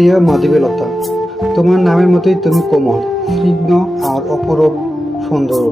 প্রিয় মাধবীলতা, তোমার নামের মতোই তুমি কোমল স্নিগ্ধ আর অপরূপ সুন্দর।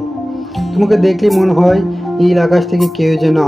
তোমাকে দেখলে মনে হয় নীল আকাশ থেকে কেউ যেন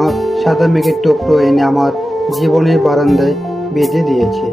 সাদা মেঘের টুকরো এনে আমার জীবনের বারান্দায় বেঁধে দিয়েছে।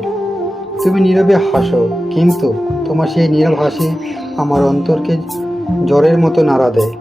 তুমি নীরবে হাসো, কিন্তু তোমার সেই নীরব হাসি আমার অন্তরকে জ্বরের মতো নাড়া দেয়।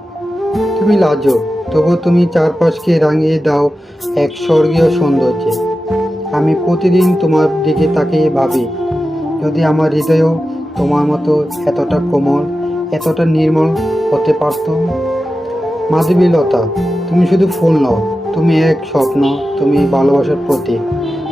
তুমি লাজো তবু তুমি চারপাশকে রাঙিয়ে দাও এক স্বর্গীয় সৌন্দর্যে। আমি প্রতিদিন তোমার দিকে তাকিয়ে ভাবি যদি আমার হৃদয়ও তোমার মতো এতটা কোমল, এতটা নির্মল হতে পারত? মাধবীলতা, তুমি শুধু ফুল নও, তুমি এক স্বপ্ন, তুমি ভালোবাসার প্রতীক,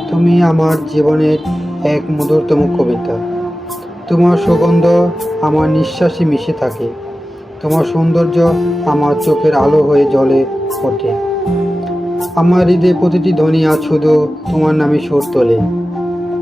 তুমি আমার জীবনের এক মধুরতম কবিতা। তোমার সুগন্ধ আমার নিঃশ্বাসে মিশে থাকে, তোমার সৌন্দর্য আমার চোখের আলো হয়ে জলে ওঠে। আমার হৃদয়ে প্রতিটি ধ্বনি আজ শুধু তোমার নামে সুর তোলে,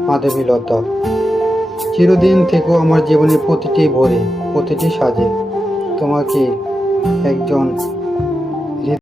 মাধবীলতা। চিরদিন থেকেও আমার জীবনে প্রতিটি ভরে প্রতিটি সাজে তোমাকে একজন